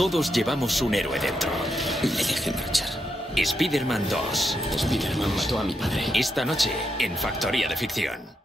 Todos llevamos un héroe dentro. Me dejé marchar. Spider-Man 2. Spider-Man mató a mi padre. Esta noche en Factoría de Ficción.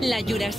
La Jurassic